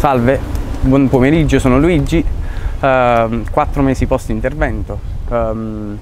Salve, buon pomeriggio, sono Luigi, uh, quattro mesi post intervento. Um,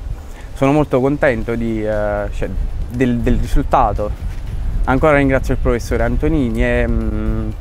sono molto contento di, uh, cioè, del, del, risultato. Ancora ringrazio il professore Antonini e um,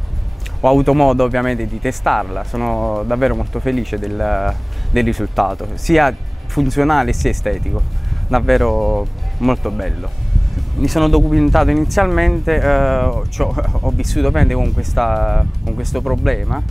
ho avuto modo ovviamente di testarla, sono davvero molto felice del, del risultato, sia funzionale sia estetico, davvero molto bello mi sono documentato inizialmente, eh, cioè, ho vissuto bene con, questa, con, questo problema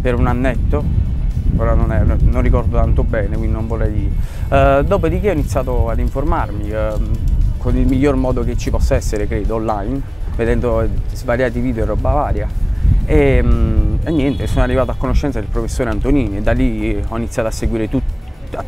per un annetto, ora non, è, non ricordo tanto bene, quindi non vorrei. Eh, dopodiché ho iniziato ad informarmi eh, con il miglior modo che ci possa essere, credo, online, vedendo svariati video e roba varia. E, mm, e, niente, sono arrivato a conoscenza del professore Antonini e da lì ho iniziato a seguire tut,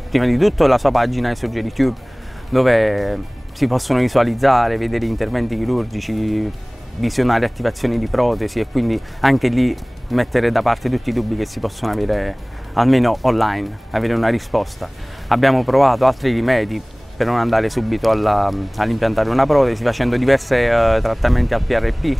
prima di tutto la sua pagina Surgery Tube dove si possono visualizzare, vedere interventi chirurgici, visionare attivazioni di protesi e quindi anche lì mettere da parte tutti i dubbi che si possono avere almeno online, avere una risposta. Abbiamo provato altri rimedi per non andare subito all'impiantare una protesi facendo diversi uh, trattamenti al PRP. Um,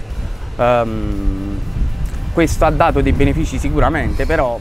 ehm, questo ha dato dei benefici sicuramente, però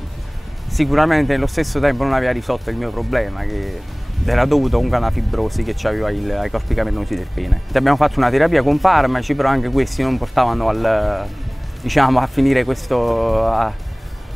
sicuramente nello stesso tempo non aveva risolto il mio problema che era dovuto comunque a una fibrosi che aveva ai corpi cavernosi del pene. Abbiamo fatto una terapia con farmaci, però anche questi non portavano al, diciamo, a finire, questo, a,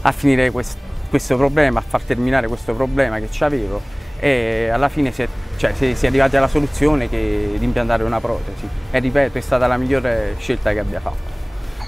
a finire quest, questo problema, a far terminare questo problema che avevo e alla fine si è, cioè, si, è arrivati alla soluzione che, di impiantare una protesi e ripeto è stata la migliore scelta che abbia fatto.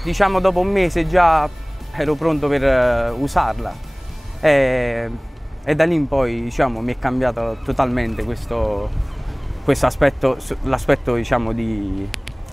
Diciamo dopo un mese già ero pronto per uh, usarla. E, e da lì in poi diciamo, mi è cambiato totalmente questo, questo aspetto, l'aspetto diciamo, di,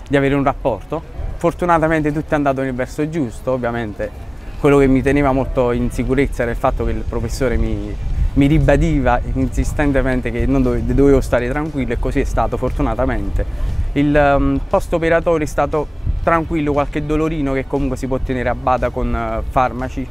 di avere un rapporto. Fortunatamente tutto è andato nel verso giusto, ovviamente quello che mi teneva molto in sicurezza era il fatto che il professore mi, mi ribadiva insistentemente che dovevo, dovevo, stare tranquillo e così è stato fortunatamente. Il um, post operatorio è stato tranquillo, qualche dolorino che comunque si può tenere a bada con uh, farmaci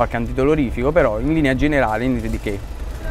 qualche antidolorifico, però in linea generale niente di che,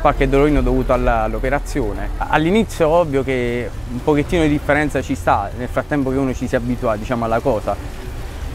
qualche dolorino dovuto all'operazione. All'inizio ovvio che un pochettino di differenza ci sta, nel frattempo che uno ci si abitua diciamo, alla cosa,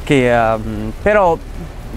che, um, però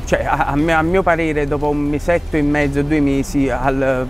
cioè, a, a, mio parere dopo un mesetto e mezzo, due mesi al,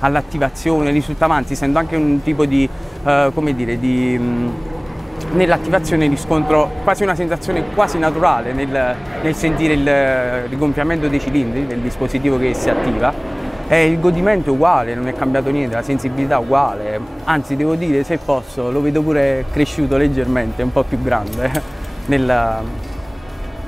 all'attivazione risulta avanti, essendo anche un tipo di, uh, come dire, di um, nell'attivazione riscontro quasi una sensazione quasi naturale nel, nel sentire il rigonfiamento dei cilindri del dispositivo che si attiva e il godimento è uguale, non è cambiato niente, la sensibilità è uguale, anzi devo dire se posso lo vedo pure cresciuto leggermente, un po' più grande. Nella...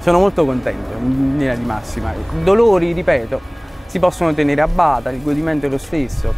Sono molto contento in linea di massima. I dolori, ripeto, si possono tenere a bada, il godimento è lo stesso,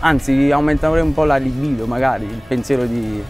anzi aumentano un po' la libido magari, il pensiero di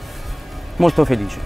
molto felice.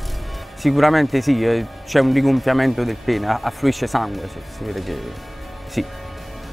Sicuramente sì, eh, c'è un rigonfiamento del pene, affluisce sangue, si vede che sì.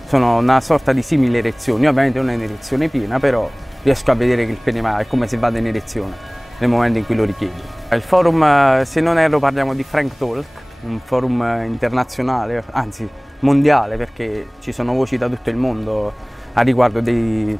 Sono una sorta di simile erezioni, ovviamente non è un'erezione piena, però riesco a vedere che il pene va, è come se vada in erezione nel momento in cui lo richiede. Il forum, eh, se non erro, parliamo di Frank Talk, un forum eh, internazionale, anzi mondiale, perché ci sono voci da tutto il mondo a riguardo di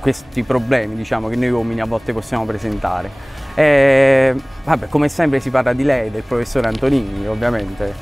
questi problemi diciamo, che noi uomini a volte possiamo presentare. E, vabbè, come sempre si parla di lei, del professore Antonini ovviamente,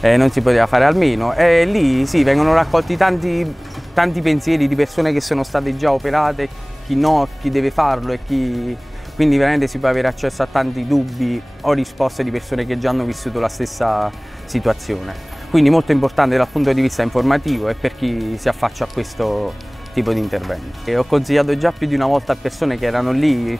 eh, non si poteva fare almeno. E lì sì, vengono raccolti tanti, tanti pensieri di persone che sono state già operate, chi no, chi deve farlo e chi... Quindi veramente si può avere accesso a tanti dubbi o risposte di persone che già hanno vissuto la stessa situazione. Quindi molto importante dal punto di vista informativo e per chi si affaccia a questo tipo di intervento. E ho consigliato già più di una volta a persone che erano lì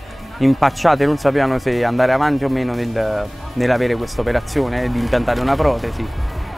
impacciate non sapevano se andare avanti o meno nel, nell'avere questa operazione di impiantare una protesi.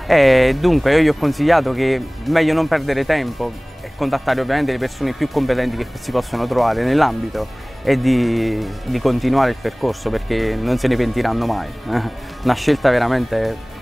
E dunque io gli ho consigliato che meglio non perdere tempo e contattare ovviamente le persone più competenti che si possono trovare nell'ambito e di, di, continuare il percorso perché non se ne pentiranno mai. Una scelta veramente...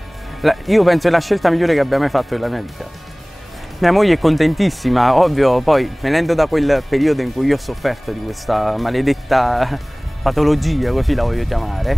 Io penso è la scelta migliore che abbia mai fatto nella mia vita. Mia moglie è contentissima, ovvio, poi venendo da quel periodo in cui io ho sofferto di questa maledetta patologia, così la voglio chiamare,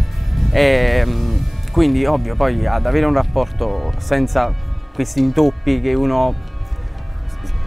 e, ehm, quindi ovvio poi ad avere un rapporto senza questi intoppi che uno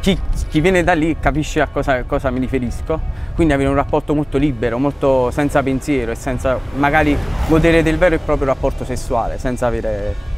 chi, chi, viene da lì capisce a cosa, a cosa, mi riferisco, quindi avere un rapporto molto libero, molto senza pensiero e senza magari godere del vero e proprio rapporto sessuale, senza avere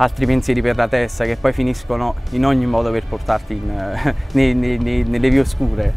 altri pensieri per la testa che poi finiscono in ogni modo per portarti in, nei, nei, nei, nelle vie oscure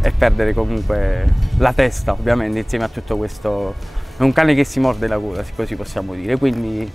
e perdere comunque la testa ovviamente insieme a tutto questo. È un cane che si morde la coda, così possiamo dire, quindi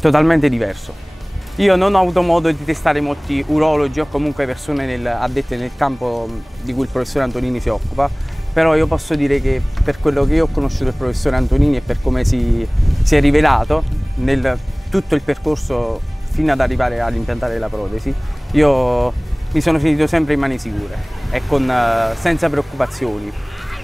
totalmente diverso. Io non ho avuto modo di testare molti urologi o comunque persone nel, addette nel campo di cui il professore Antonini si occupa, però io posso dire che per quello che io ho conosciuto il professore Antonini e per come si, si è rivelato nel tutto il percorso fino ad arrivare all'impiantare la protesi, io mi sono sentito sempre in mani sicure e con, uh, senza preoccupazioni.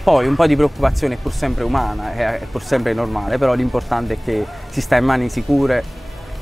Poi un po' di preoccupazione è pur sempre umana, è, è pur sempre normale, però l'importante è che si sta in mani sicure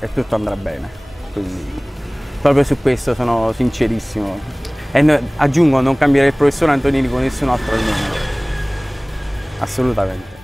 e tutto andrà bene. Quindi proprio su questo sono sincerissimo. E aggiungo, non cambierei il professore Antonini con nessun altro al mondo. Assolutamente.